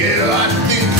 Yeah, I think